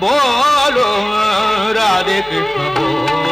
बोलो राधे कृष्ण बोलो।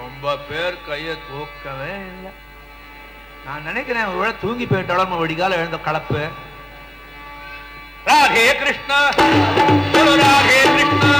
ரொம்ப பேர் கையை தூக்கவே இல்லை. நான் நினைக்கிறேன் விட தூங்கி போயிட்டாலும் வடிகால எழுந்த கலப்பு. ராகே கிருஷ்ண. ராகே கிருஷ்ணா.